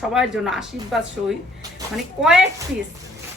সবার জন্য আশীর্বাদ সহিত মানে কয়েক পিস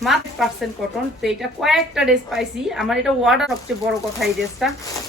মাত্র পার্সেন্ট কটন তো এটা কয়েকটা ড্রেস পাইছি। আমার এটা ওয়ার্ডার সবচেয়ে বড় কথা এই ড্রেসটা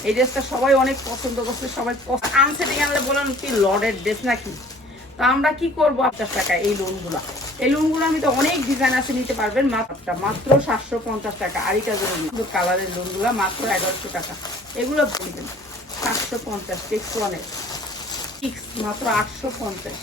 এই ড্রেসটা সবাই অনেক পছন্দ করছে, সবাই আনসেটিং আনলে বলেন কি লর্ডের ড্রেস নাকি? তো আমরা কি করব পঞ্চাশ টাকা এই লোনগুলো এই লোনগুলো আমি তো অনেক ডিজাইন আছে, নিতে পারবেন। মাত্র মাত্র সাতশো পঞ্চাশ টাকা। আরিকা জন্য কালারের লোনগুলো মাত্র এগারোশো টাকা। এগুলো বলবেন। সাতশো পঞ্চাশ টেক্স ওয়ানের মাত্র আটশো পঞ্চাশ।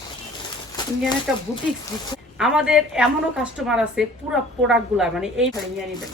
ইন্ডিয়ান একটা বুটিক্স দিচ্ছে। আমাদের এমনও কাস্টমার আছে, পুরো প্রোডাক্টগুলা মানে এই ঘরে নিয়ে নেবেন।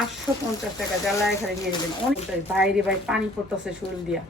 আটশো পঞ্চাশ টাকা, জ্বালা এখানে নিয়ে নেবেন। অনেক বাইরে বাইরে পানি পড়তেছে শরীর দিয়া।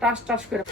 টাস টাস করে।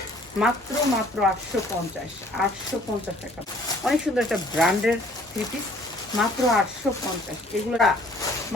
মাত্র মাত্র আটশো পঞ্চাশ আটশো পঞ্চাশ টাকা। অনেক সুন্দর একটা ব্র্যান্ডের থ্রি পিস মাত্র আটশো পঞ্চাশ। এগুলো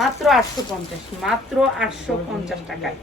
মাত্র আটশো পঞ্চাশ, মাত্র আটশো পঞ্চাশ টাকায়।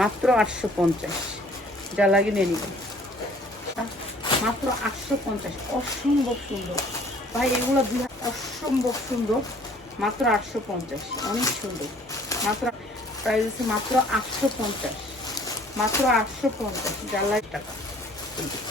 মাত্র আটশো পঞ্চাশ। যা লাগে নিয়ে নিবেন। মাত্র আটশো পঞ্চাশ। অসম্ভব সুন্দর। ভাই এগুলো দুই অসম্ভব সুন্দর। মাত্র আটশো পঞ্চাশ। অনেক সুন্দর। মাত্র প্রাইস আছে মাত্র আটশো পঞ্চাশ। মাত্র আটশো পঞ্চাশ। লাখ টাকা।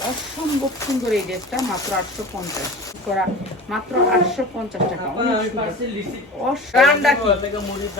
অসম্ভব সুন্দর এই ড্রেসটা মাত্র আটশো পঞ্চাশ। করা মাত্র আটশো পঞ্চাশ টাকা।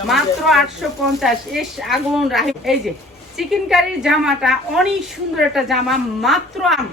মাত্র আটশো পঞ্চাশ। এস আগুন রাহি এই যে চিকেন কারির জামাটা অনেক সুন্দর একটা জামা মাত্র আম-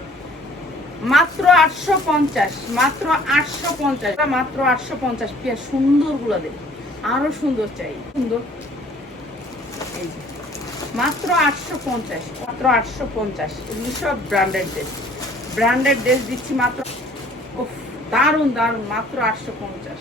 মাত্র আটশো পঞ্চাশ মাত্র আটশো পঞ্চাশ মাত্র আটশো পঞ্চাশ পিয়া সুন্দরগুলো দেবে আরও সুন্দর চাই সুন্দর। মাত্র আটশো পঞ্চাশ মাত্র আটশো পঞ্চাশ এগুলো সব ব্র্যান্ডেড ড্রেস ব্র্যান্ডেড ড্রেস দিচ্ছি মাত্র উফ, দারুণ দারুণ মাত্র আটশো পঞ্চাশ।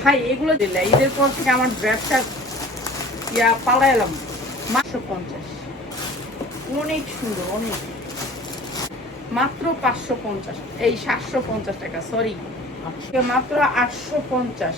ভাই এগুলো দিলে ঈদের পর থেকে আমার ব্যবসা ইয়া পালাইলাম মাত্র পঞ্চাশ। অনেক সুন্দর অনেক। মাত্র পাঁচশো পঞ্চাশ। এই সাতশো পঞ্চাশ টাকা সরি মাত্র আটশো পঞ্চাশ।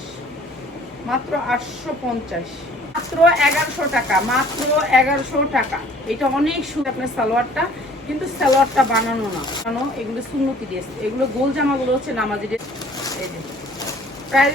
মাত্র আটশো পঞ্চাশ। মাত্র এগারোশো টাকা, মাত্র এগারোশো টাকা। এটা অনেক সুন্দর আপনার সালোয়ারটা, কিন্তু সালোয়ারটা বানানো না। বানানো, এগুলো সুন্নতি ড্রেস। এগুলো গোল জামাগুলো হচ্ছে নামাজি ড্রেস।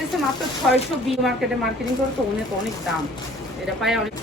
আছে মাত্র ছয়শো বি মার্কেটে মার্কেটিং করে তো অনেক অনেক দাম। এটা পাই অনেক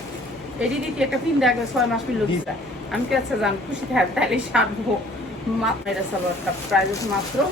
এটি দিতে একটা পিন দেখবে ছয় মাস মিলল দিতে আমি কি আচ্ছা জান, খুশি থাক, তাহলে সারবো। এটা সালোয়ারটা, প্রাইস হচ্ছে মাত্র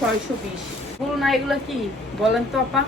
ছয়শো বিশ। বলুন না, এগুলো কি? বলেন তো, আপা।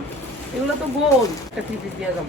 এগুলো তো গোল। একটা থ্রি দিয়ে যাব।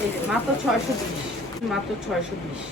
এই যে, মাত্র ছয়শো বিশ। মাত্র ছয়শো বিশ।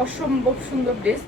অসম্ভব সুন্দর ড্রেস